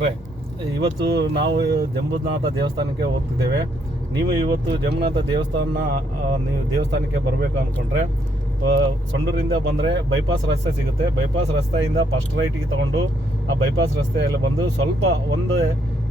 ವೀಕ್ಷಕರೇ ಇವತ್ತು ನಾವು ಜಂಬುನಾಥ ದೇವಸ್ಥಾನಕ್ಕೆ ಹೋಗ್ತಿದ್ದೇವೆ. ನೀವು ಇವತ್ತು ಜಂಬುನಾಥ ದೇವಸ್ಥಾನ ನೀವು ದೇವಸ್ಥಾನಕ್ಕೆ ಬರಬೇಕು ಅಂದ್ಕೊಂಡ್ರೆ ಸಂಡೂರಿಂದ ಬಂದರೆ ಬೈಪಾಸ್ ರಸ್ತೆ ಸಿಗುತ್ತೆ. ಬೈಪಾಸ್ ರಸ್ತೆಯಿಂದ ಫಸ್ಟ್ ರೈಟಿಗೆ ತಗೊಂಡು ಆ ಬೈಪಾಸ್ ರಸ್ತೆಯಲ್ಲಿ ಬಂದು ಸ್ವಲ್ಪ ಒಂದು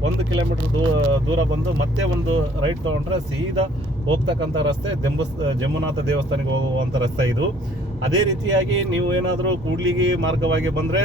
ಒಂದು ಕಿಲೋಮೀಟ್ರ್ ದೂರ ಬಂದು ಮತ್ತೆ ಒಂದು ರೈಟ್ ತೊಗೊಂಡ್ರೆ ಸೀದಾ ಹೋಗ್ತಕ್ಕಂಥ ರಸ್ತೆ ಜಂಬು, ಜಂಬುನಾಥ ದೇವಸ್ಥಾನಕ್ಕೆ ಹೋಗುವಂಥ ರಸ್ತೆ ಇದು. ಅದೇ ರೀತಿಯಾಗಿ ನೀವು ಏನಾದರೂ ಕೂಡ್ಲಿಗಿ ಮಾರ್ಗವಾಗಿ ಬಂದರೆ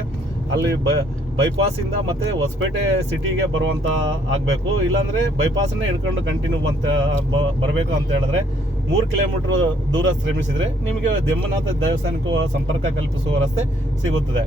ಅಲ್ಲಿ ಬ ಬೈಪಾಸಿಂದ ಮತ್ತೆ ಹೊಸಪೇಟೆ ಸಿಟಿಗೆ ಬರುವಂತ ಆಗಬೇಕು. ಇಲ್ಲಾಂದ್ರೆ ಬೈಪಾಸನ್ನೇ ಹಿಡ್ಕೊಂಡು ಕಂಟಿನ್ಯೂ ಅಂತ ಬರಬೇಕು ಅಂತ ಹೇಳಿದ್ರೆ ಮೂರು ಕಿಲೋಮೀಟರ್ ದೂರ ಶ್ರಮಿಸಿದ್ರೆ ನಿಮಗೆ ದೆಮ್ಮನಾಥ ದೇವಸ್ಥಾನಕ್ಕೂ ಸಂಪರ್ಕ ಕಲ್ಪಿಸುವ ರಸ್ತೆ ಸಿಗುತ್ತದೆ.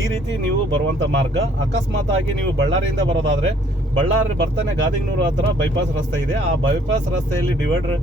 ಈ ರೀತಿ ನೀವು ಬರುವಂತ ಮಾರ್ಗ, ಅಕಸ್ಮಾತ್ ಆಗಿ ನೀವು ಬಳ್ಳಾರಿಯಿಂದ ಬರೋದಾದ್ರೆ ಬಳ್ಳಾರಿ ಬರ್ತಾನೆ ಗಾದಿಗ್ನೂರು ಹತ್ರ ಬೈಪಾಸ್ ರಸ್ತೆ ಇದೆ. ಆ ಬೈಪಾಸ್ ರಸ್ತೆಯಲ್ಲಿ ಡಿವೈಡರ್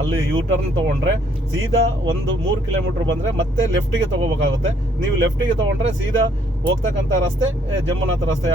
ಅಲ್ಲಿ ಯೂ ಟರ್ನ್ ತಗೊಂಡ್ರೆ ಸೀದಾ ಒಂದು ಮೂರು ಕಿಲೋಮೀಟರ್ ಬಂದ್ರೆ ಮತ್ತೆ ಲೆಫ್ಟಿಗೆ ತಗೋಬೇಕಾಗುತ್ತೆ. ನೀವು ಲೆಫ್ಟಿಗೆ ತಗೊಂಡ್ರೆ ಸೀದಾ ಹೋಗ್ತಕ್ಕಂಥ ರಸ್ತೆ ಜಂಬನಾಥ ರಸ್ತೆ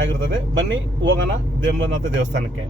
ಆಗಿರ್ತದೆ. ಬನ್ನಿ ಹೋಗೋಣ ಜಂಬುನಾಥ ದೇವಸ್ಥಾನಕ್ಕೆ.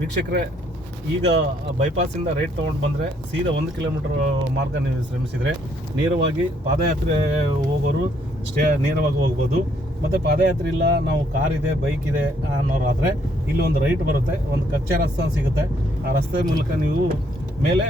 ವೀಕ್ಷಕರೇ ಈಗ ಬೈಪಾಸಿಂದ ರೈಟ್ ತೊಗೊಂಡು ಬಂದರೆ ಸೀದಾ ಒಂದು ಕಿಲೋಮೀಟರ್ ಮಾರ್ಗ ನೀವು ಶ್ರಮಿಸಿದರೆ ನೇರವಾಗಿ ಪಾದಯಾತ್ರೆ ಹೋಗೋರು ಸ್ಟೇ, ನೇರವಾಗಿ ಹೋಗ್ಬೋದು. ಮತ್ತು ಪಾದಯಾತ್ರೆ ಇಲ್ಲ, ನಾವು ಕಾರ್ ಇದೆ ಬೈಕ್ ಇದೆ ಅನ್ನೋರಾದರೆ ಇಲ್ಲಿ ಒಂದು ರೈಟ್ ಬರುತ್ತೆ, ಒಂದು ಕಚ್ಚೆ ರಸ್ತೆ ಸಿಗುತ್ತೆ. ಆ ರಸ್ತೆ ಮೂಲಕ ನೀವು ಮೇಲೆ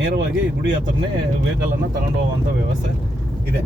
ನೇರವಾಗಿ ಗುಡಿ ಹತ್ರನೇ ವೆಹಿಕಲನ್ನು ತಗೊಂಡು ಹೋಗುವಂಥ ವ್ಯವಸ್ಥೆ ಇದೆ.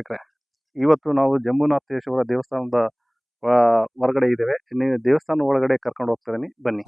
ವೀಕ್ಷಕರೇ ಇವತ್ತು ನಾವು ಜಂಬುನಾಥೇಶ್ವರ ದೇವಸ್ಥಾನದ ಹೊರಗಡೆ ಇದ್ದೇವೆ. ನೀವು ದೇವಸ್ಥಾನ ಒಳಗಡೆ ಕರ್ಕೊಂಡು ಹೋಗ್ತಾ ಬನ್ನಿ.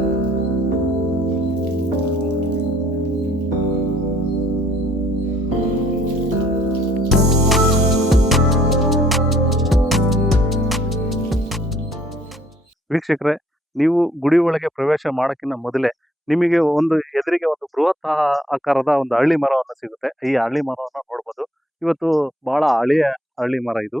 ವೀಕ್ಷಕರೇ, ನೀವು ಗುಡಿ ಒಳಗೆ ಪ್ರವೇಶ ಮಾಡೋಕ್ಕಿಂತ ಮೊದಲೇ ನಿಮಗೆ ಒಂದು ಎದುರಿಗೆ ಒಂದು ಬೃಹತ್ ಆಕಾರದ ಒಂದು ಹಳ್ಳಿ ಮರವನ್ನು ಸಿಗುತ್ತೆ. ಈ ಹಳ್ಳಿ ಮರವನ್ನು ನೋಡ್ಬೋದು. ಇವತ್ತು ಬಹಳ ಹಳೆಯ ಹಳ್ಳಿ ಮರ ಇದು.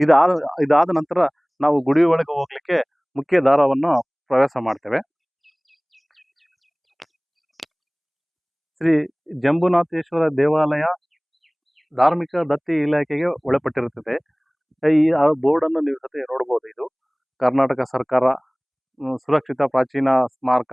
ಇದಾದ ಇದಾದ ನಂತರ ನಾವು ಗುಡಿ ಒಳಗೆ ಹೋಗ್ಲಿಕ್ಕೆ ಮುಖ್ಯ ದಾರವನ್ನು ಪ್ರವೇಶ ಮಾಡ್ತೇವೆ. ಶ್ರೀ ಜಂಬುನಾಥೇಶ್ವರ ದೇವಾಲಯ ಧಾರ್ಮಿಕ ದತ್ತಿ ಇಲಾಖೆಗೆ ಒಳಪಟ್ಟಿರುತ್ತದೆ. ಈ ಬೋರ್ಡನ್ನು ನೀವು ಸತಿ ನೋಡ್ಬೋದು ಇದು. ಕರ್ನಾಟಕ ಸರ್ಕಾರ ಸುರಕ್ಷಿತ ಪ್ರಾಚೀನ ಸ್ಮಾರಕ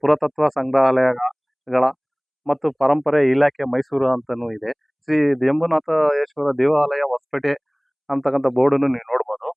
ಪುರಾತತ್ವ ಸಂಗ್ರಹಾಲಯಗಳ ಮತ್ತು ಪರಂಪರೆ ಇಲಾಖೆ ಮೈಸೂರು ಅಂತಲೂ ಇದೆ. ಶ್ರೀ ಜಂಬುನಾಥೇಶ್ವರ ದೇವಾಲಯ ಹೊಸಪೇಟೆ ಅಂತಕ್ಕಂಥ ಬೋರ್ಡನ್ನು ನೀವು ನೋಡ್ಬೋದು.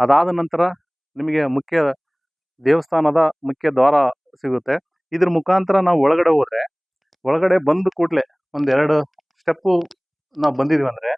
ಅದಾದ ನಂತರ ನಿಮಗೆ ಮುಖ್ಯ ದೇವಸ್ಥಾನದ ಮುಖ್ಯ ದ್ವಾರ ಸಿಗುತ್ತೆ. ಇದ್ರ ಮುಖಾಂತರ ನಾವು ಒಳಗಡೆ ಹೋದ್ರೆ, ಒಳಗಡೆ ಬಂದ ಕೂಡಲೇ ಒಂದೆರಡು ಸ್ಟೆಪ್ಪು ನಾವು ಬಂದಿದ್ದೀವಿ ಅಂದರೆ,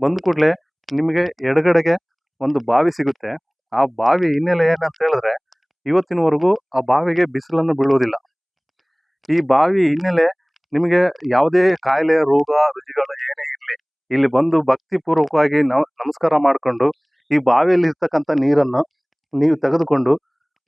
ಬಂದ ಕೂಡಲೇ ನಿಮಗೆ ಎಡಗಡೆಗೆ ಒಂದು ಬಾವಿ ಸಿಗುತ್ತೆ. ಆ ಬಾವಿ ಹಿನ್ನೆಲೆ ಏನಂತ ಹೇಳಿದ್ರೆ, ಇವತ್ತಿನವರೆಗೂ ಆ ಬಾವಿಗೆ ಬಿಸಿಲನ್ನು ಬೀಳೋದಿಲ್ಲ ಈ ಬಾವಿ ಹಿನ್ನೆಲೆ ನಿಮಗೆ ಯಾವುದೇ ಕಾಯಿಲೆ, ರೋಗ ರುಜಿಗಳು ಏನೇ ಇರಲಿ, ಇಲ್ಲಿ ಬಂದು ಭಕ್ತಿಪೂರ್ವಕವಾಗಿ ನಮ, ನಮಸ್ಕಾರ ಮಾಡಿಕೊಂಡು ಈ ಬಾವಿಯಲ್ಲಿ ಇರ್ತಕ್ಕಂಥ ನೀರನ್ನು ನೀವು ತೆಗೆದುಕೊಂಡು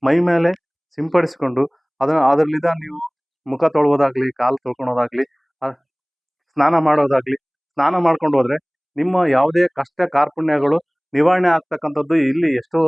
ಮೈ ಮೇಲೆ ಸಿಂಪಡಿಸಿಕೊಂಡು ಅದನ್ನು, ಅದರಲ್ಲಿದ್ದ ನೀವು ಮುಖ ತೊಳ್ಬೋದಾಗ್ಲಿ ಕಾಲು ತೊಳ್ಕೊಳೋದಾಗಲಿ ಸ್ನಾನ ಮಾಡೋದಾಗ್ಲಿ, ಸ್ನಾನ ಮಾಡ್ಕೊಂಡು ಹೋದರೆ ನಿಮ್ಮ ಯಾವುದೇ ಕಷ್ಟ ಕಾರ್ಪಣ್ಯಗಳು ನಿವಾರಣೆ ಆಗ್ತಕ್ಕಂಥದ್ದು ಇಲ್ಲಿ ಎಷ್ಟೋ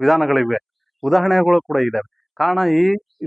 ವಿಧಾನಗಳಿವೆ. ಉದಾಹರಣೆಗಳು ಕೂಡ ಇದ್ದಾವೆ ಕಾರಣ ಈ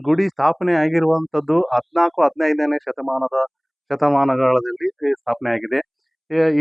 ಗುಡಿ ಸ್ಥಾಪನೆ ಆಗಿರುವಂಥದ್ದು ಹದಿನಾಲ್ಕು, ಹದಿನೈದನೇ ಶತಮಾನದ ಶತಮಾನಗಳಲ್ಲಿ ಸ್ಥಾಪನೆ ಆಗಿದೆ.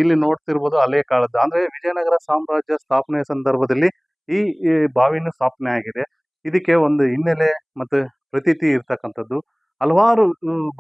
ಇಲ್ಲಿ ನೋಡ್ತಿರ್ಬೋದು ಹಳೆ ಕಾಲದ್ದು. ಅಂದ್ರೆ ವಿಜಯನಗರ ಸಾಮ್ರಾಜ್ಯ ಸ್ಥಾಪನೆ ಸಂದರ್ಭದಲ್ಲಿ ಈ ಈ ಬಾವಿನ ಸ್ಥಾಪನೆ ಆಗಿದೆ. ಇದಕ್ಕೆ ಒಂದು ಹಿನ್ನೆಲೆ ಮತ್ತು ಪ್ರತೀತಿ ಇರ್ತಕ್ಕಂಥದ್ದು. ಹಲವಾರು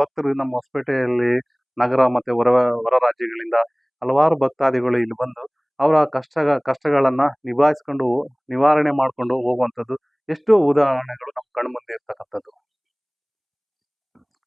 ಭಕ್ತರು ನಮ್ಮ ಹೊಸಪೇಟೆಯಲ್ಲಿ ನಗರ ಮತ್ತೆ ಹೊರ ಹೊರ ರಾಜ್ಯಗಳಿಂದ ಹಲವಾರು ಭಕ್ತಾದಿಗಳು ಇಲ್ಲಿ ಬಂದು ಅವರ ಕಷ್ಟ ಕಷ್ಟಗಳನ್ನು ನಿಭಾಯಿಸ್ಕೊಂಡು, ನಿವಾರಣೆ ಮಾಡಿಕೊಂಡು ಹೋಗುವಂಥದ್ದು ಎಷ್ಟೋ ಉದಾಹರಣೆಗಳು ನಮ್ಮ ಕಣ್ಮುಂದೆ ಇರ್ತಕ್ಕಂಥದ್ದು.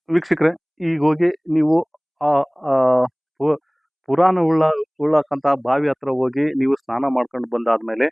ವೀಕ್ಷಕರೇ, ಈಗ ಹೋಗಿ ನೀವು ಪುರಾಣ ಉಳ್ಳ ಉಳ್ಳಕ್ಕಂಥ ಬಾವಿ ಹತ್ರ ಹೋಗಿ ನೀವು ಸ್ನಾನ ಮಾಡ್ಕೊಂಡು ಬಂದಾದ ಮೇಲೆ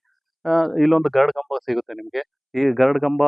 ಇಲ್ಲೊಂದು ಗರಡ್ ಕಂಬ ಸಿಗುತ್ತೆ ನಿಮಗೆ. ಈ ಗರಡ್ ಕಂಬ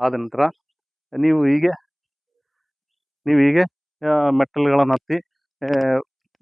ಆದ ನಂತರ ನೀವು ಹೀಗೆ ನೀವು ಹೀಗೆ ಮೆಟ್ಟಲುಗಳನ್ನು ಹತ್ತಿ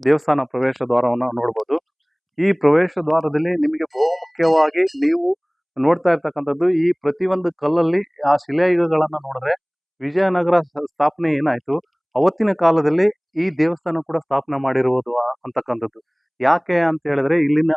ದೇವಸ್ಥಾನ ಪ್ರವೇಶ ದ್ವಾರವನ್ನು ನೋಡ್ಬೋದು. ಈ ಪ್ರವೇಶ ದ್ವಾರದಲ್ಲಿ ನಿಮಗೆ ಬಹುಮುಖ್ಯವಾಗಿ ನೀವು ನೋಡ್ತಾ ಇರ್ತಕ್ಕಂಥದ್ದು ಈ ಪ್ರತಿಯೊಂದು ಕಲ್ಲಲ್ಲಿ ಆ ಶಿಲಾಯುಗಗಳನ್ನು ನೋಡಿದ್ರೆ ವಿಜಯನಗರ ಸ್ಥಾಪನೆ ಏನಾಯ್ತು? ಅವತ್ತಿನ ಕಾಲದಲ್ಲಿ ಈ ದೇವಸ್ಥಾನ ಕೂಡ ಸ್ಥಾಪನೆ ಮಾಡಿರುವುದು ಅಂತಕ್ಕಂಥದ್ದು. ಯಾಕೆ ಅಂತ ಹೇಳಿದ್ರೆ ಇಲ್ಲಿನ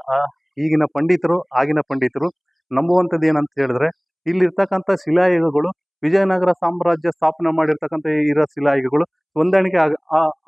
ಈಗಿನ ಪಂಡಿತರು, ಆಗಿನ ಪಂಡಿತರು ನಂಬುವಂಥದ್ದು ಏನಂತ ಹೇಳಿದ್ರೆ ಇಲ್ಲಿರ್ತಕ್ಕಂಥ ಶಿಲಾಯುಗಗಳು ವಿಜಯನಗರ ಸಾಮ್ರಾಜ್ಯ ಸ್ಥಾಪನೆ ಮಾಡಿರ್ತಕ್ಕಂಥ ಇರೋ ಶಿಲಾಯುಗಗಳು ಹೊಂದಾಣಿಕೆ ಆಗ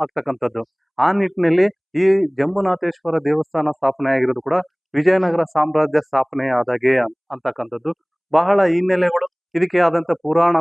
ಆಗ್ತಕ್ಕಂಥದ್ದು. ಆ ನಿಟ್ಟಿನಲ್ಲಿ ಈ ಜಂಬುನಾಥೇಶ್ವರ ದೇವಸ್ಥಾನ ಸ್ಥಾಪನೆ ಆಗಿರೋದು ಕೂಡ ವಿಜಯನಗರ ಸಾಮ್ರಾಜ್ಯ ಸ್ಥಾಪನೆ ಆದಾಗೆ ಅಂತಕ್ಕಂಥದ್ದು. ಬಹಳ ಹಿನ್ನೆಲೆಗಳು, ಇದಕ್ಕೆ ಆದಂಥ ಪುರಾಣ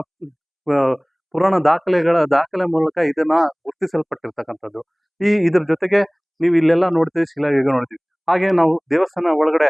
ಪುರಾಣ ದಾಖಲೆಗಳ ದಾಖಲೆ ಮೂಲಕ ಇದನ್ನ ಗುರುತಿಸಲ್ಪಟ್ಟಿರ್ತಕ್ಕಂಥದ್ದು. ಈ, ಇದ್ರ ಜೊತೆಗೆ ನೀವು ಇಲ್ಲೆಲ್ಲ ನೋಡ್ತೀವಿ, ಶಿಲಾಯುಗ ನೋಡ್ತೀವಿ. ಹಾಗೆ ನಾವು ದೇವಸ್ಥಾನ ಒಳಗಡೆ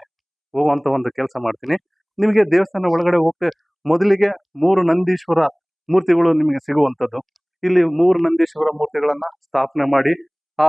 ಹೋಗುವಂಥ ಒಂದು ಕೆಲಸ ಮಾಡ್ತೀನಿ. ನಿಮಗೆ ದೇವಸ್ಥಾನ ಒಳಗಡೆ ಹೋಗ್ತೆ ಮೊದಲಿಗೆ ಮೂರು ನಂದೀಶ್ವರ ಮೂರ್ತಿಗಳು ನಿಮಗೆ ಸಿಗುವಂಥದ್ದು. ಇಲ್ಲಿ ಮೂರು ನಂದೀಶ್ವರ ಮೂರ್ತಿಗಳನ್ನ ಸ್ಥಾಪನೆ ಮಾಡಿ ಆ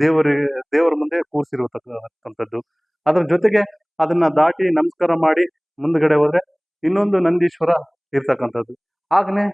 ದೇವರಿಗೆ ದೇವರ ಮುಂದೆ ಕೂರಿಸಿರುವಂತಕ್ಕಂಥದ್ದು ಅದರ ಜೊತೆಗೆ ಅದನ್ನ ದಾಟಿ ನಮಸ್ಕಾರ ಮಾಡಿ ಮುಂದ್ಗಡೆ ಹೋದ್ರೆ ಇನ್ನೊಂದು ನಂದೀಶ್ವರ ಇರ್ತಕ್ಕಂಥದ್ದು. ಆಗನೇ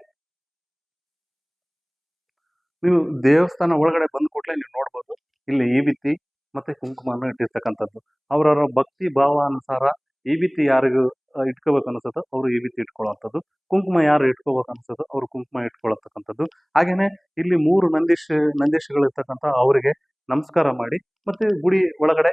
ನೀವು ದೇವಸ್ಥಾನ ಒಳಗಡೆ ಬಂದ ಕೂಡಲೇ ನೀವು ನೋಡ್ಬೋದು. ಇಲ್ಲಿ ಈ ಬಿತ್ತಿ ಮತ್ತೆ ಕುಂಕುಮನ ಇಟ್ಟಿರ್ತಕ್ಕಂಥದ್ದು. ಅವರವರ ಭಕ್ತಿ ಭಾವ ಅನುಸಾರ ಈ ಬಿತ್ತಿ ಯಾರಿಗೂ ಇಟ್ಕೋಬೇಕು ಅನ್ಸುತ್ತೋ. ಅವರು ಈ ರೀತಿ ಇಟ್ಕೊಳ್ಳುವಂಥದ್ದು. ಕುಂಕುಮ ಯಾರು ಇಟ್ಕೋಬೇಕು ಅನ್ಸುತ್ತೋ ಅವರು ಕುಂಕುಮ ಇಟ್ಕೊಳ್ಳತಕ್ಕಂಥದ್ದು ಹಾಗೇನೆ ಇಲ್ಲಿ ಮೂರು ನಂದೀಶ್ ನಂದೀಶಗಳು ಇರ್ತಕ್ಕಂಥ ಅವರಿಗೆ ನಮಸ್ಕಾರ ಮಾಡಿ ಮತ್ತೆ ಗುಡಿ ಒಳಗಡೆ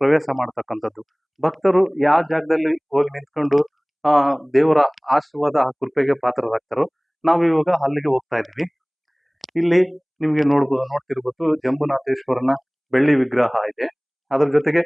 ಪ್ರವೇಶ ಮಾಡ್ತಕ್ಕಂಥದ್ದು. ಭಕ್ತರು ಯಾವ ಜಾಗದಲ್ಲಿ ಹೋಗಿ ನಿಂತ್ಕೊಂಡು ದೇವರ ಆಶೀರ್ವಾದ ಆ ಕೃಪೆಗೆ ಪಾತ್ರರಾಗ್ತಾರೋ ನಾವು ಇವಾಗ ಅಲ್ಲಿಗೆ ಹೋಗ್ತಾ ಇದ್ದೀವಿ. ಇಲ್ಲಿ ನಿಮಗೆ ನೋಡ್ಬೋದು ನೋಡ್ತಿರ್ಬೋದು ಜಂಬುನಾಥೇಶ್ವರನ ಬೆಳ್ಳಿ ವಿಗ್ರಹ ಇದೆ. ಅದರ ಜೊತೆಗೆ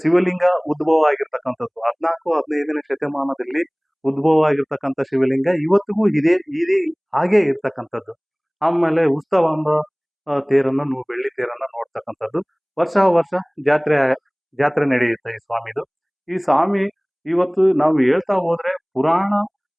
ಶಿವಲಿಂಗ ಉದ್ಭವ ಆಗಿರ್ತಕ್ಕಂಥದ್ದು ಹದಿನಾಲ್ಕು ಹದಿನೈದನೇ ಶತಮಾನದಲ್ಲಿ ಉದ್ಭವ ಆಗಿರ್ತಕ್ಕಂಥ ಶಿವಲಿಂಗ ಇವತ್ತಿಗೂ ಇದೇ ಇದೇ ಹಾಗೆ ಇರ್ತಕ್ಕಂಥದ್ದು. ಆಮೇಲೆ ಉತ್ಸವ ಆ, ತೇರನ್ನು ಬೆಳ್ಳಿ ತೇರನ್ನ ನೋಡ್ತಕ್ಕಂಥದ್ದು. ವರ್ಷ ವರ್ಷ ಜಾತ್ರೆ ಜಾತ್ರೆ ನಡೆಯುತ್ತೆ ಈ ಸ್ವಾಮಿದು. ಈ ಸ್ವಾಮಿ ಇವತ್ತು ನಾವು ಹೇಳ್ತಾ ಹೋದ್ರೆ ಪುರಾಣ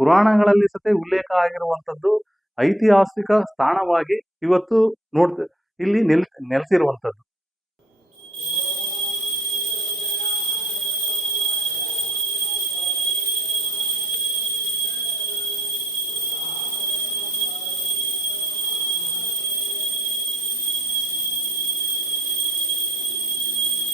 ಪುರಾಣಗಳಲ್ಲಿ ಸತೆ ಉಲ್ಲೇಖ ಆಗಿರುವಂಥದ್ದು ಐತಿಹಾಸಿಕ ಸ್ಥಾನವಾಗಿ ಇವತ್ತು ನೋಡ್ತ ಇಲ್ಲಿ ನೆಲ್ ನೆಲೆಸಿರುವಂಥದ್ದು.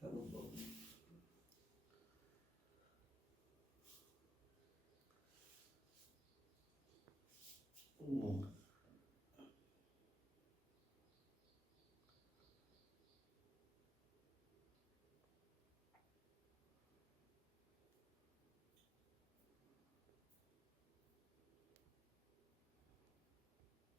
Hello, Bobby.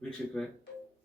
ವೀಕ್ಷಕರೇ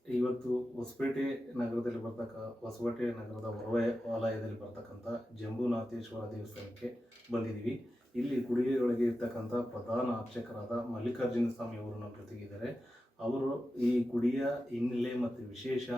ಇವತ್ತು ಹೊಸಪೇಟೆ ನಗರದಲ್ಲಿ ಬರ್ತಕ್ಕ, ಹೊಸಪೇಟೆ ನಗರದ ಹೊರವಯ ವಲಯದಲ್ಲಿ ಬರ್ತಕ್ಕಂಥ ಜಂಬುನಾಥೇಶ್ವರ ದೇವಸ್ಥಾನಕ್ಕೆ ಬಂದಿದ್ದೀವಿ. ಇಲ್ಲಿ ಗುಡಿಯೊಳಗೆ ಇರ್ತಕ್ಕಂಥ ಪ್ರಧಾನ ಅರ್ಚಕರಾದ ಮಲ್ಲಿಕಾರ್ಜುನ ಸ್ವಾಮಿ ಅವರು ನಮ್ಮ ಜೊತೆಗಿದ್ದಾರೆ ಅವರು ಈ ಗುಡಿಯ ಹಿನ್ನೆಲೆ ಮತ್ತು ವಿಶೇಷ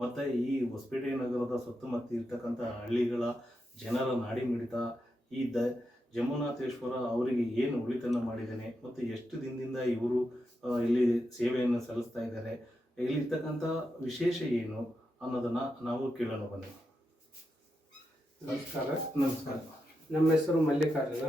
ಮತ್ತು ಈ ಹೊಸಪೇಟೆ ನಗರದ ಸುತ್ತಮುತ್ತ ಇರ್ತಕ್ಕಂಥ ಹಳ್ಳಿಗಳ ಜನರ ನಾಡಿ ಮಿಡಿತ ಈ ದ ಜಂಬುನಾಥೇಶ್ವರ ಅವರಿಗೆ ಏನು ಉಳಿತನ್ನು ಮಾಡಿದ್ದಾನೆ ಮತ್ತು ಎಷ್ಟು ದಿನದಿಂದ ಇವರು ಇಲ್ಲಿ ಸೇವೆಯನ್ನು ಸಲ್ಲಿಸ್ತಾ ಇದ್ದಾರೆ. ಇಲ್ಲಿರ್ತಕ್ಕಂಥ ವಿಶೇಷ ಏನು ಅನ್ನೋದನ್ನು ನಾವು ಕೇಳೋಣ ಬನ್ನಿ. ನಮಸ್ಕಾರ. ನಮಸ್ಕಾರ. ನಮ್ಮ ಹೆಸರು ಮಲ್ಲಿಕಾರ್ಜುನ.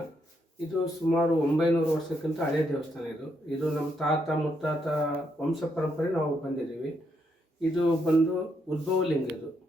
ಇದು ಸುಮಾರು ಒಂಬೈನೂರು ವರ್ಷಕ್ಕಿಂತ ಹಳೆಯ ದೇವಸ್ಥಾನ ಇದು. ಇದು ನಮ್ಮ ತಾತ ಮುತ್ತಾತ ವಂಶ ಪರಂಪರೆ ನಾವು ಬಂದಿದ್ದೀವಿ. ಇದು ಬಂದು ಉದ್ಭವ ಲಿಂಗ ಇದು.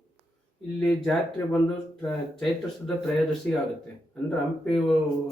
ಇಲ್ಲಿ ಜಾತ್ರೆ ಬಂದು ತ್ರ- ಚೈತ್ರ ಶುದ್ಧ ತ್ರಯೋದಶಿ ಆಗುತ್ತೆ. ಅಂದರೆ ಹಂಪಿ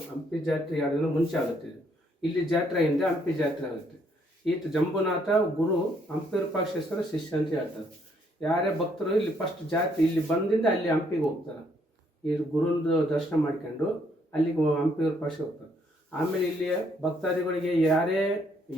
ಹಂಪಿ ಜಾತ್ರೆ ಎರಡು ಮುಂಚೆ ಆಗುತ್ತೆ ಇದು. ಇಲ್ಲಿ ಜಾತ್ರೆ ಹಿಂದೆ ಹಂಪಿ ಜಾತ್ರೆ ಆಗುತ್ತೆ. ಈತ ಜಂಬುನಾಥ, ಗುರು ಹಂಪಿ ವಿರೂಪಾಕ್ಷೇಶ್ವರ ಶಿಷ್ಯ ಅಂತ ಹೇಳ್ತಾರೆ. ಯಾರೇ ಭಕ್ತರು ಇಲ್ಲಿ ಫಸ್ಟ್ ಜಾತಿ ಇಲ್ಲಿ ಬಂದಿಂದ ಅಲ್ಲಿ ಹಂಪಿಗೆ ಹೋಗ್ತಾರೆ. ಈ ಗುರುಂದು ದರ್ಶನ ಮಾಡ್ಕೊಂಡು ಅಲ್ಲಿಗೆ ಹಂಪಿ ಹೋಗ್ತಾರೆ. ಆಮೇಲೆ ಇಲ್ಲಿ ಭಕ್ತಾದಿಗಳಿಗೆ ಯಾರೇ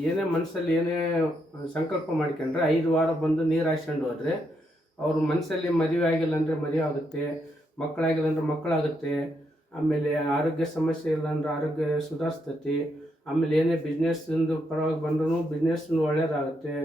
ಏನೇ ಮನಸ್ಸಲ್ಲಿ ಏನೇ ಸಂಕಲ್ಪ ಮಾಡ್ಕೊಂಡ್ರೆ ಐದು ವಾರ ಬಂದು ನೀರು ಹಾಕ್ಸ್ಕೊಂಡು ಹೋದರೆ ಅವ್ರ ಮನಸ್ಸಲ್ಲಿ ಮದುವೆ ಆಗಿಲ್ಲ ಅಂದರೆ ಮದುವೆ ಆಗುತ್ತೆ, ಮಕ್ಕಳಾಗಿಲ್ಲ ಅಂದರೆ ಮಕ್ಕಳಾಗುತ್ತೆ, ಆಮೇಲೆ ಆರೋಗ್ಯ ಸಮಸ್ಯೆ ಇಲ್ಲ ಅಂದ್ರೆ ಆರೋಗ್ಯ ಸುಧಾರಿಸ್ತೈತಿ ಆಮೇಲೆ ಏನೇ ಬಿಸ್ನೆಸ್ಸಿಂದು ಪರವಾಗಿ ಬಂದ್ರೂ ಬಿಸ್ನೆಸ್ ಒಳ್ಳೇದಾಗುತ್ತೆ.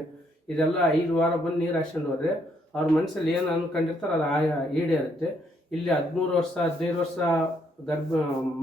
ಇದೆಲ್ಲ ಐದು ವಾರ ಬಂದು ನೀರು ಹಾಕ್ಸ್ಕೊಂಡು ಹೋದರೆ ಅವ್ರ ಮನಸ್ಸಲ್ಲಿ ಏನು ಅನ್ಕೊಂಡಿರ್ತಾರೆ ಅದು ಆಯಾ ಈಡೇರುತ್ತೆ. ಇಲ್ಲಿ ಹದಿಮೂರು ವರ್ಷ, ಹದಿನೈದು ವರ್ಷ ಗರ್ಭ,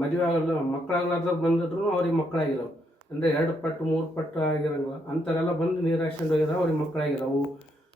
ಮದುವೆ ಆಗಲ್ಲ ಮಕ್ಕಳಾಗ್ಲಾರ್ದಾಗ ಬಂದಿದ್ರು ಅವ್ರಿಗೆ ಮಕ್ಕಳಾಗಿರೋ ಅಂದರೆ ಎರಡು ಪಟ್ಟು ಮೂರು ಪಟ್ಟು ಆಗಿರೋಂಗಿಲ್ಲ. ಅಂಥವರೆಲ್ಲ ಬಂದು ನೀರು ಹಾಕ್ಸ್ಕೊಂಡು ಹೋಗಿರೋ ಅವ್ರಿಗೆ ಮಕ್ಕಳಾಗಿರೋವು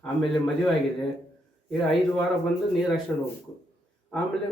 ಆಮೇಲೆ ಮದುವೆ ಆಗಿದೆ. ಈಗ ಐದು ವಾರ ಬಂದು ನೀರು ಹಾಕ್ಸ್ಕೊಂಡು ಹೋಗ್ಬೇಕು. ಆಮೇಲೆ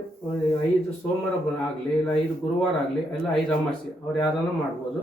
ಐದು ಸೋಮವಾರ ಆಗಲಿ, ಇಲ್ಲ ಐದು ಗುರುವಾರ ಆಗಲಿ ಇಲ್ಲ ಐದು ಅಮಾವಾಸ್ಯೆ, ಅವ್ರು ಯಾರನ್ನ ಮಾಡ್ಬೋದು.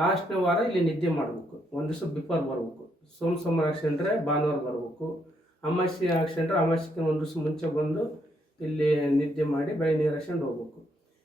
ಲಾಸ್ಟ್ನೇ ವಾರ ಇಲ್ಲಿ ನಿದ್ದೆ ಮಾಡಬೇಕು. ಒಂದು ದಿವಸ ಬಿಫೋರ್ ಬರಬೇಕು. ಸೋಮ, ಸೋಮವಾರ ಹಾಕ್ಸ್ಕೊಂಡ್ರೆ ಭಾನುವಾರ ಬರಬೇಕು. ಅಮಾಸೆ ಹಾಕ್ಸ್ಕೊಂಡ್ರೆ ಅಮಾಸೆಗೆ ಒಂದು ದಿವಸ ಮುಂಚೆ ಬಂದು ಇಲ್ಲಿ ನಿದ್ದೆ ಮಾಡಿ ಬೆಳೆ ನೀರು ಹಾಕ್ಸ್ಕೊಂಡು ಹೋಗ್ಬೇಕು.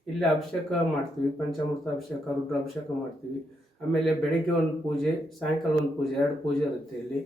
ಇಲ್ಲಿ ಅಭಿಷೇಕ ಮಾಡ್ತೀವಿ, ಪಂಚಾಮೃತ ಅಭಿಷೇಕ ರುದ್ರಾಭಿಷೇಕ ಮಾಡ್ತೀವಿ. ಆಮೇಲೆ ಬೆಳಗ್ಗೆ ಒಂದು ಪೂಜೆ, ಸಾಯಂಕಾಲ ಒಂದು ಪೂಜೆ, ಎರಡು ಪೂಜೆ ಇರುತ್ತೆ ಇಲ್ಲಿ.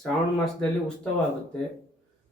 ಶ್ರಾವಣ ಮಾಸದಲ್ಲಿ ಉತ್ಸವ ಆಗುತ್ತೆ.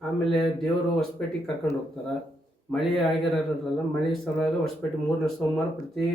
ಆಮೇಲೆ ದೇವರು ಹೊಸಪೇಟೆಗೆ ಕರ್ಕೊಂಡು ಹೋಗ್ತಾರೆ. ಮಳೆ ಆಗಿರೋದ್ರಲ್ಲ ಮಳೆ ಸಲುವಾಗಿ ಹೊಸಪೇಟೆ ಮೂರನೇ ಸೋಮವಾರ ಪ್ರತಿ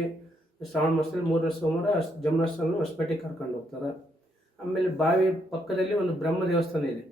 ಶ್ರಾವಣ ಮಾಸದಲ್ಲಿ ಮೂರನೇ ಸೋಮವಾರ ಜಮನಾಸ್ಥಾನ ಹೊಸಪೇಟೆಗೆ ಕರ್ಕೊಂಡು ಹೋಗ್ತಾರೆ. ಆಮೇಲೆ ಬಾವಿ ಪಕ್ಕದಲ್ಲಿ ಒಂದು ಬ್ರಹ್ಮ ದೇವಸ್ಥಾನ ಇದೆ.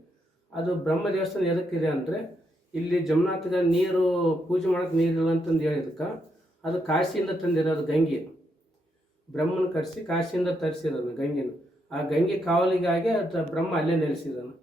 ಅದು ಬ್ರಹ್ಮ ದೇವಸ್ಥಾನ ಎದಕ್ಕಿದೆ ಅಂದರೆ ಇಲ್ಲಿ ಜಮುನಾಥಗ ನೀರು ಪೂಜೆ ಮಾಡೋಕ್ಕೆ ನೀರಿಲ್ಲ ಅಂತಂದು ಹೇಳಿದಕ್ಕೆ ಅದು ಕಾಶಿಯಿಂದ ತಂದಿರೋದು ಗಂಗೆ. ಬ್ರಹ್ಮನ ಕರೆಸಿ ಕಾಶಿಯಿಂದ ತರಿಸಿರೋದು ಗಂಗೆನ. ಆ ಗಂಗೆ ಕಾವಲಿಗಾಗಿ ಅದು ಬ್ರಹ್ಮ ಅಲ್ಲೇ ನೆಲೆಸಿದಾನೆ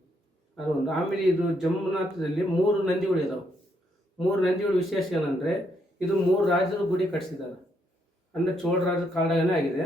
ಅದೊಂದು ಆಮೇಲೆ ಇದು ಜಮುನಾಥದಲ್ಲಿ ಮೂರು ನಂದಿಗಳಿದಾವೆ. ಮೂರು ನಂದಿಗಳ ವಿಶೇಷ ಏನಂದರೆ ಇದು ಮೂರು ರಾಜರು ಗುಡಿ ಕಟ್ಸಿದ್ದಾರೆ ಅಂದರೆ ಚೋಳರಾಜ ಕಾಲದಾಗನೇ ಆಗಿದೆ.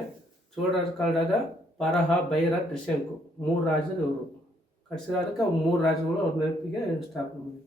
ಚೋಳರಾಜ ಕಾಲದಾಗ ಪರಹ ಭೈರ ತ್ರಿಶಂಕು ಮೂರು ರಾಜರು ಇವರು. ಕಟ್ಸಿರೋದಕ್ಕೆ ಮೂರು ರಾಜರುಗಳು ಅವ್ರ ನೆನಪಿಗೆ ಸ್ಥಾಪನೆ ಮಾಡಿದ್ರು.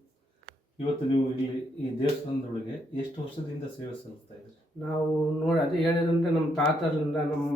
ಇವತ್ತು ನೀವು ಇಲ್ಲಿ ಈ ದೇವಸ್ಥಾನದೊಳಗೆ ಎಷ್ಟು ವರ್ಷದಿಂದ ಸೇವೆ ಸಲ್ಲಿಸ್ತಾ ಇದ್ದೀರಿ? ನಾವು ನೋಡಿ ಅದು ಹೇಳಿದಂದ್ರೆ ನಮ್ಮ ತಾತರಿಂದ ನಮ್ಮ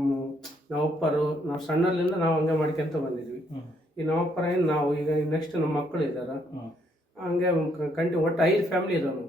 ನಮ್ಮಪ್ಪರು ನಾವು ಸಣ್ಣಲ್ಲಿಂದ ನಾವು ಹಂಗೆ ಮಾಡ್ಕೊಂತ ಬಂದಿದ್ವಿ. ಈ ನಮ್ಮಪ್ಪರ ಏನು ನಾವು ಈಗ ನೆಕ್ಸ್ಟ್ ನಮ್ಮ ಮಕ್ಕಳು ಇದ್ದಾರೆ. ಹಂಗೆ ಕಂಟಿ ಒಟ್ಟು ಐದು ಫ್ಯಾಮಿಲಿ ಇದಾವೆ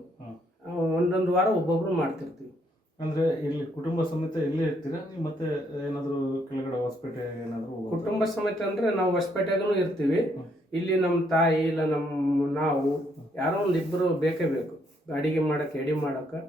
ಒಂದೊಂದು ವಾರ ಒಬ್ಬೊಬ್ರು ಮಾಡ್ತಿರ್ತೀವಿ. ಅಂದರೆ ಇಲ್ಲಿ ಕುಟುಂಬ ಸಮೇತ ಇಲ್ಲೇ ಇರ್ತೀರಾ? ನೀವು ಮತ್ತೆ ಏನಾದರೂ ಕೆಳಗಡೆ ಹೊಸಪೇಟೆ ಏನಾದರೂ ಕುಟುಂಬ ಸಮೇತ ಅಂದರೆ ನಾವು ಹೊಸಪೇಟೆಗೂ ಇರ್ತೀವಿ. ಇಲ್ಲಿ ನಮ್ಮ ತಾಯಿ ಇಲ್ಲ ನಮ್ಮ ನಾವು ಯಾರೋ ಒಂದು ಇಬ್ಬರು ಬೇಕೇ ಬೇಕು. ಅಡಿಗೆ ಮಾಡೋಕೆ ಎಡಿ ಮಾಡೋಕೆ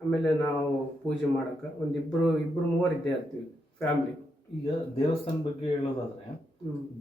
ಆಮೇಲೆ ನಾವು ಪೂಜೆ ಮಾಡೋಕೆ ಒಂದು ಇಬ್ಬರು ಇಬ್ಬರು ಮೂವರು ಇದ್ದೇ ಇರ್ತೀವಿ ಫ್ಯಾಮ್ಲಿ ಈಗ ದೇವಸ್ಥಾನ ಬಗ್ಗೆ ಹೇಳೋದಾದ್ರೆ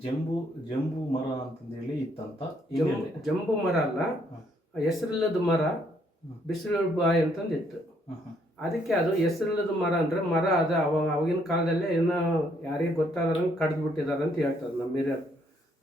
ಜಂಬು ಜಂಬು ಮರ ಅಂತಂದೇಳಿ ಇತ್ತಂತ. ಜಂಬು ಜಂಬು ಮರ ಅಲ್ಲ. ಹೆಸರಿಲ್ಲದ ಮರ. ಬಿಸಿಲು ಬಾಯಿ ಅಂತಂದು ಇತ್ತು. ಅದಕ್ಕೆ ಅದು ಹೆಸರಿಲ್ಲದ ಮರ ಅಂದರೆ ಮರ ಅದು ಅವಾಗ ಅವಾಗಿನ ಕಾಲದಲ್ಲೇ ಏನೋ ಯಾರಿಗೆ ಗೊತ್ತಾದಂಗೆ ಕಡ್ದು ಬಿಟ್ಟಿದ್ದಾರೆ ಅಂತ ಹೇಳ್ತಾರೆ ನಮ್ಮ ಹಿರಿಯರು.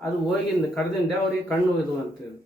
ಅದು ಹೋಗಿಂದ ಕಡ್ದಿಂದ ಅವ್ರಿಗೆ ಕಣ್ಣು ಇದು ಅಂತೇಳಿ.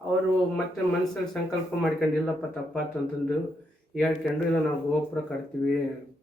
ಅವರು ಮತ್ತೆ ಮನಸ್ಸಲ್ಲಿ ಸಂಕಲ್ಪ ಮಾಡ್ಕೊಂಡು ಇಲ್ಲಪ್ಪ ತಪ್ಪಾತ್ ಅಂತಂದು ಹೇಳ್ಕೊಂಡು ಇಲ್ಲ ನಾವು ಗೋಪುರ ಕಟ್ತೀವಿ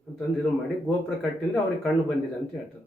ಅಂತಂದು ಇದು ಮಾಡಿ ಗೋಪುರ ಕಟ್ಟಿಂದ ಅವ್ರಿಗೆ ಕಣ್ಣು ಬಂದಿದೆ ಅಂತ ಹೇಳ್ತಾರೆ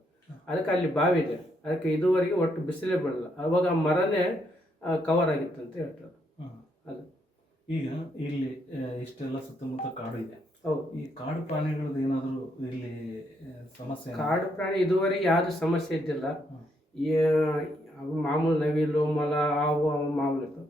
ಅದಕ್ಕೆ ಅಲ್ಲಿ ಬಾವಿ ಇದೆ. ಅದಕ್ಕೆ ಇದುವರೆಗೆ ಒಟ್ಟು ಬಿಸಿಲೇ ಬೀಳಲ್ಲ ಅವಾಗ ಆ ಮರನೇ ಕವರ್ ಆಗಿತ್ತು ಅಂತ ಹೇಳ್ತಾರೆ. ಅದು. ಈಗ ಇಲ್ಲಿ ಇಷ್ಟೆಲ್ಲ ಸುತ್ತಮುತ್ತ ಕಾಡು ಇದೆ. ಹೌದು. ಈ ಕಾಡು ಪ್ರಾಣಿಗಳದ್ದು ಏನಾದರೂ ಇಲ್ಲಿ ಸಮಸ್ಯೆ ಕಾಡು ಪ್ರಾಣಿ ಇದುವರೆಗೆ ಯಾವುದು ಸಮಸ್ಯೆ ಇದ್ದಿಲ್ಲ. ಅವು ಮಾಮೂಲು ನವಿಲು ಮೊಲ ಹಾವು ಅವು ಮಾಮೂಲು ಇತ್ತು.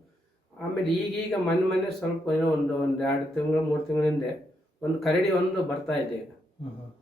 ಆಮೇಲೆ ಈಗೀಗ ಮೊನ್ನೆ ಮೊನ್ನೆ ಸ್ವಲ್ಪ ಏನೋ ಒಂದು ಒಂದು ಎರಡು ತಿಂಗಳು ಮೂರು ತಿಂಗಳ ಹಿಂದೆ ಒಂದು ಕರಡಿ ಒಂದು ಬರ್ತಾ ಇದೆ ಈಗ.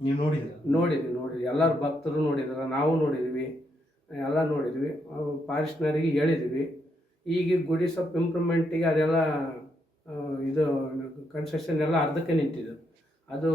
ನೀವು ನೋಡಿದ್ರ? ನೋಡಿದ್ವಿ ನೋಡಿದ್ವಿ. ಎಲ್ಲರೂ ಭಕ್ತರು ನೋಡಿದಾರೆ, ನಾವು ನೋಡಿದ್ವಿ, ಎಲ್ಲ ನೋಡಿದ್ವಿ. ಪಾರಿಷ್ನರಿಗೆ ಹೇಳಿದ್ವಿ. ಈಗ ಗುಡಿ ಸ್ವಲ್ಪ ಇಂಪ್ರೂವ್ಮೆಂಟಿಗೆ ಅದೆಲ್ಲ ಇದು ಕನ್ಸ್ಟ್ರಕ್ಷನ್ ಎಲ್ಲ ಅರ್ಧಕ್ಕೆ ನಿಂತಿದ್ದು ಅದು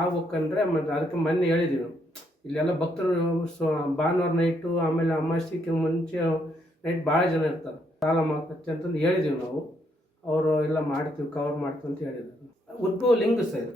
ಆಗ್ಬೇಕಂದ್ರೆ ಮತ್ತು ಅದಕ್ಕೆ ಮೊನ್ನೆ ಹೇಳಿದ್ವಿ ಇಲ್ಲೆಲ್ಲ ಭಕ್ತರು ಸೊ, ಭಾನುವಾರ ನೈಟು ಆಮೇಲೆ ಅಮಾವಾಸ್ಯಕ್ಕೆ ಮುಂಚೆ ನೈಟ್ ಭಾಳ ಜನ ಇರ್ತಾರೆ. ಸಾಲ ಮಾಕತ್ತೆ ಅಂತಂದು ಹೇಳಿದ್ದೀವಿ ನಾವು. ಅವರು ಎಲ್ಲ ಮಾಡ್ತೀವಿ ಕವರ್ ಮಾಡ್ತೀವಿ ಅಂತ ಹೇಳಿದ್ರು. ಉದ್ಭವ ಲಿಂಗ ಸರ್.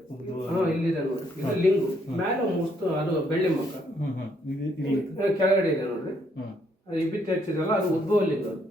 ಹಾ ಇಲ್ಲಿದೆ ನೋಡಿ. ಇದು ಲಿಂಗ. ಮೇಲೆ ಮುಸ್ತು ಅದು ಬೆಳ್ಳಿ ಮುಖ. ಕೆಳಗಡೆ ಇದೆ ನೋಡ್ರಿ ಅದು ಇಬಿತ್ತು ಹಚ್ಚಿದಲ್ಲ ಅದು ಉದ್ಭವ ಲಿಂಗ ಅದು.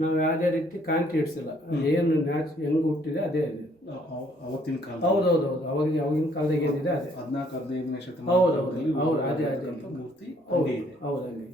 ನಾವು ಯಾವುದೇ ರೀತಿ ಕಾಂತಿ ಇಡ್ಸಿಲ್ಲ. ಏನು ನ್ಯಾಚ್ ಹೆಂಗ್ ಹುಟ್ಟಿದೆ ಅದೇ ಇದೆ. ಅವ- ಅವ- ಅವತ್ತಿನ ಕಾಲ ಹೌದೌದು ಹೌದು ಅವಾಗ ಅವಾಗಿನ ಕಾಲದಾಗ ಏನಿದೆ ಅದೇ. ಹದಿನಾಲ್ಕು ಹದಿನೈದನೇ ಹೌದು, ಹೌದು, ಶತಮಾನದಲ್ಲಿ ಹೌದು, ಅದೇ, ಅದೇ. ಮೂರ್ತಿ ಹೌದು ಹೌದು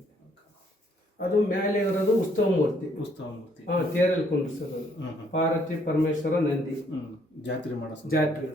ಅದು ಮೇಲೆ ಇರೋದು ಉತ್ಸವ ಮೂರ್ತಿ. ಉತ್ಸವ ಮೂರ್ತಿ. ಹಾ ತೇರಲ್ಲಿ ಹ್ಮ್ ಪಾರ್ವತಿ ಪರಮೇಶ್ವರ ನಂದಿ. ಜಾತ್ರೆ ಮಾಡೋ ಸಂದರ್ಭ. ಜಾತ್ರೆ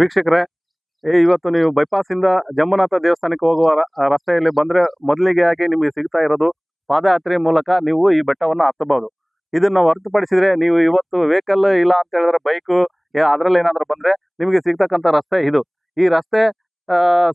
ವೀಕ್ಷಕರೇ ಏ, ಇವತ್ತು ನೀವು ಬೈಪಾಸಿಂದ ಜಮ್ಮನಾಥ ದೇವಸ್ಥಾನಕ್ಕೆ ಹೋಗುವ ರಸ್ತೆಯಲ್ಲಿ ಬಂದರೆ ಮೊದಲಿಗೆ ಆಗಿ ನಿಮಗೆ ಸಿಗ್ತಾ ಇರೋದು ಪಾದಯಾತ್ರೆ ಮೂಲಕ ನೀವು ಈ ಬೆಟ್ಟವನ್ನು ಹತ್ತಬಹುದು. ಇದನ್ನು ಹೊರತುಪಡಿಸಿದರೆ ನೀವು ಇವತ್ತು ವೆಹಿಕಲ್ ಇಲ್ಲ ಅಂತ ಹೇಳಿದ್ರೆ ಬೈಕು ಅದರಲ್ಲಿ ಏನಾದರೂ ಬಂದರೆ ನಿಮಗೆ ಸಿಗ್ತಕ್ಕಂಥ ರಸ್ತೆ ಇದು. ಈ ರಸ್ತೆ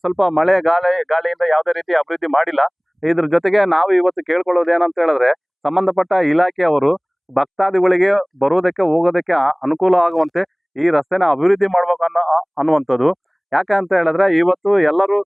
ಸ್ವಲ್ಪ ಮಳೆ ಗಾಳಿ ಗಾಳಿಯಿಂದ ಯಾವುದೇ ರೀತಿ ಅಭಿವೃದ್ಧಿ ಮಾಡಿಲ್ಲ. ಇದ್ರ ಜೊತೆಗೆ ನಾವು ಇವತ್ತು ಕೇಳ್ಕೊಳ್ಳೋದು ಏನಂತ ಹೇಳಿದ್ರೆ ಸಂಬಂಧಪಟ್ಟ ಇಲಾಖೆಯವರು ಭಕ್ತಾದಿಗಳಿಗೆ ಬರೋದಕ್ಕೆ ಹೋಗೋದಕ್ಕೆ ಅನುಕೂಲ ಆಗುವಂತೆ ಈ ರಸ್ತೆನ ಅಭಿವೃದ್ಧಿ ಮಾಡಬೇಕು ಅನ್ನೋ ಅನ್ನುವಂಥದ್ದು. ಯಾಕೆ ಅಂತ ಹೇಳಿದ್ರೆ ಇವತ್ತು ಎಲ್ಲರೂ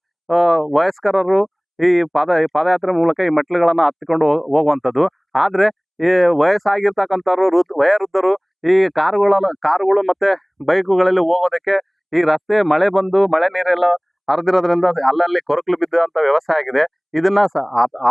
ವಯಸ್ಕರರು ಈ ಪಾದ ಪಾದಯಾತ್ರೆ ಮೂಲಕ ಈ ಮೆಟ್ಲುಗಳನ್ನು ಹತ್ತಿಕೊಂಡು ಹೋಗ್- ಹೋಗುವಂಥದ್ದು. ಆದರೆ ಈ ವಯಸ್ಸಾಗಿರ್ತಕ್ಕಂಥವ್ರು, ವೃದ್ಧ, ವಯೋವೃದ್ಧರು ಈ ಕಾರುಗಳ ಕಾರುಗಳು ಮತ್ತು ಬೈಕುಗಳಲ್ಲಿ ಹೋಗೋದಕ್ಕೆ ಈ ರಸ್ತೆ ಮಳೆ ಬಂದು ಮಳೆ ನೀರೆಲ್ಲ ಹರಿದಿರೋದ್ರಿಂದ ಅಲ್ಲಲ್ಲಿ ಕೊರಕಲು ಬಿದ್ದಂಥ ವ್ಯವಸ್ಥೆ ಆಗಿದೆ. ಇದನ್ನು ಸ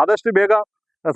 ಆದಷ್ಟು ಬೇಗ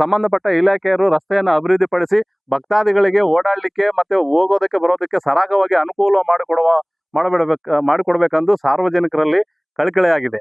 ಸಂಬಂಧಪಟ್ಟ ಇಲಾಖೆಯರು ರಸ್ತೆಯನ್ನು ಅಭಿವೃದ್ಧಿಪಡಿಸಿ ಭಕ್ತಾದಿಗಳಿಗೆ ಓಡಾಡಲಿಕ್ಕೆ ಮತ್ತು ಹೋಗೋದಕ್ಕೆ ಬರೋದಕ್ಕೆ ಸರಾಗವಾಗಿ ಅನುಕೂಲ ಮಾಡಿಕೊಡುವ, ಮಾಡಿಬಿಡ್ಬೇಕು, ಮಾಡಿಕೊಡ್ಬೇಕಂದು ಸಾರ್ವಜನಿಕರಲ್ಲಿ ಕಳಕಳಿಯಾಗಿದೆ.